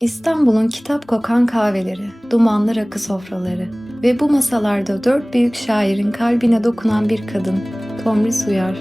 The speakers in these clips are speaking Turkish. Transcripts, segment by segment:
İstanbul'un kitap kokan kahveleri, dumanlı rakı sofraları ve bu masalarda dört büyük şairin kalbine dokunan bir kadın, Tomris Uyar.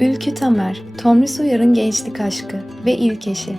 Ülkü Tamer, Tomris Uyar'ın gençlik aşkı ve ilk eşi.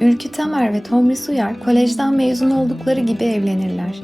Ülkü Tamer ve Tomris Uyar kolejden mezun oldukları gibi evlenirler.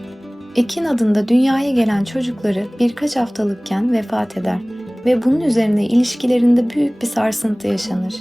Ekin adında dünyaya gelen çocukları birkaç haftalıkken vefat eder ve bunun üzerine ilişkilerinde büyük bir sarsıntı yaşanır.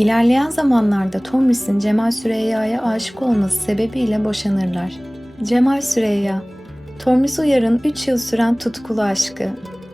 İlerleyen zamanlarda Tomris'in Cemal Süreyya'ya aşık olması sebebiyle boşanırlar. Cemal Süreyya Tomris Uyar'ın 3 yıl süren tutkulu aşkı.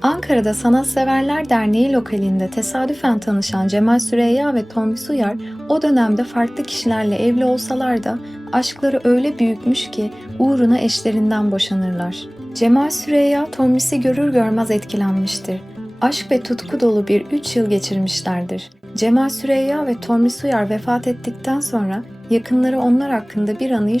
Ankara'da Sanatseverler Derneği lokalinde tesadüfen tanışan Cemal Süreyya ve Tomris Uyar o dönemde farklı kişilerle evli olsalar da aşkları öyle büyükmüş ki uğruna eşlerinden boşanırlar. Cemal Süreyya Tomris'i görür görmez etkilenmiştir. Aşk ve tutku dolu bir 3 yıl geçirmişlerdir. Cemal Süreyya ve Tomris Uyar vefat ettikten sonra yakınları onlar hakkında bir anıyı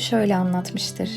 şöyle anlatmıştır.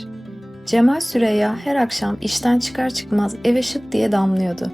Cemal Süreyya her akşam işten çıkar çıkmaz eve şıp diye damlıyordu.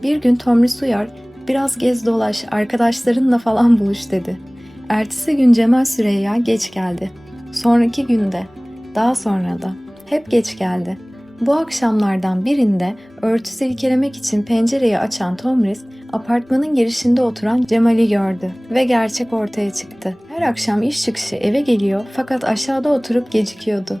Bir gün Tomris Uyar biraz gez dolaş arkadaşlarınla falan buluş dedi. Ertesi gün Cemal Süreyya geç geldi. Sonraki günde, daha sonra da hep geç geldi. Bu akşamlardan birinde örtü silkelemek için pencereyi açan Tomris, apartmanın girişinde oturan Cemal'i gördü ve gerçek ortaya çıktı. Her akşam iş çıkışı eve geliyor fakat aşağıda oturup gecikiyordu.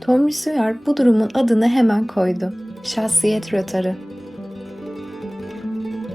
Tomris Uyar bu durumun adını hemen koydu. Şahsiyet rötarı.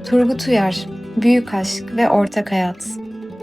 Turgut Uyar, Büyük Aşk ve Ortak Hayat.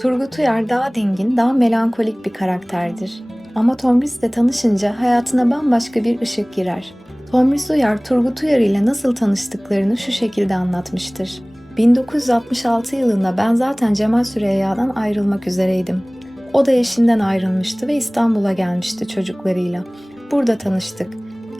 Turgut Uyar daha dingin, daha melankolik bir karakterdir. Ama Tomris'le tanışınca hayatına bambaşka bir ışık girer. Tomris Uyar, Turgut Uyar ile nasıl tanıştıklarını şu şekilde anlatmıştır. 1966 yılında ben zaten Cemal Süreyya'dan ayrılmak üzereydim. O da eşinden ayrılmıştı ve İstanbul'a gelmişti çocuklarıyla. Burada tanıştık.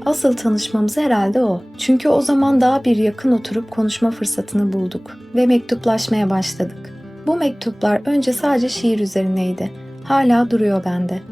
Asıl tanışmamız herhalde o. Çünkü o zaman daha bir yakın oturup konuşma fırsatını bulduk ve mektuplaşmaya başladık. Bu mektuplar önce sadece şiir üzerineydi. Hala duruyor bende.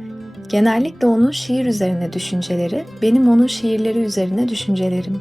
Genellikle onun şiir üzerine düşünceleri, benim onun şiirleri üzerine düşüncelerim.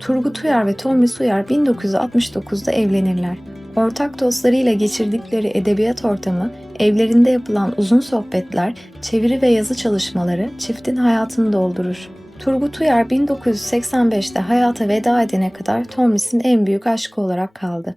Turgut Uyar ve Tomris Uyar 1969'da evlenirler. Ortak dostlarıyla geçirdikleri edebiyat ortamı, evlerinde yapılan uzun sohbetler, çeviri ve yazı çalışmaları çiftin hayatını doldurur. Turgut Uyar 1985'te hayata veda edene kadar Tomris'in en büyük aşkı olarak kaldı.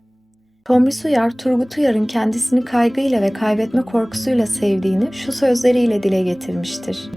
Tomris Uyar, Turgut Uyar'ın kendisini kaygıyla ve kaybetme korkusuyla sevdiğini şu sözleriyle dile getirmiştir.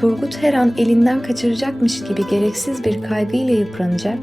Turgut her an elinden kaçıracakmış gibi gereksiz bir kaygıyla yıpranacak,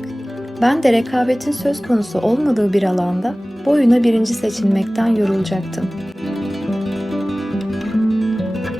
ben de rekabetin söz konusu olmadığı bir alanda boyuna birinci seçilmekten yorulacaktım.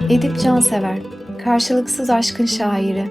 Edip Cansever, karşılıksız aşkın şairi.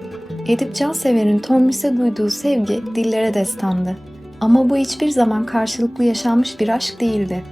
Edip Cansever'in Tomris'e duyduğu sevgi dillere destandı. Ama bu hiçbir zaman karşılıklı yaşanmış bir aşk değildi.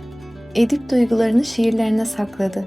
Edip duygularını şiirlerine sakladı.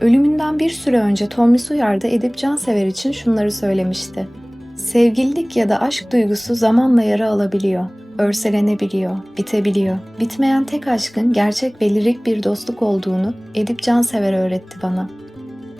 Ölümünden bir süre önce Tomris Uyar da Edip Cansever için şunları söylemişti. Sevgililik ya da aşk duygusu zamanla yara alabiliyor, örselenebiliyor, bitebiliyor. Bitmeyen tek aşkın gerçek ve lirik bir dostluk olduğunu Edip Cansever öğretti bana.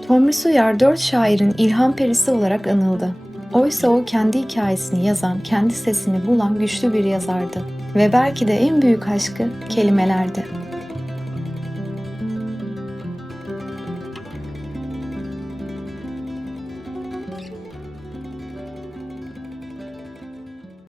Tomris Uyar dört şairin ilham perisi olarak anıldı. Oysa o kendi hikayesini yazan, kendi sesini bulan güçlü bir yazardı. Ve belki de en büyük aşkı kelimelerdi.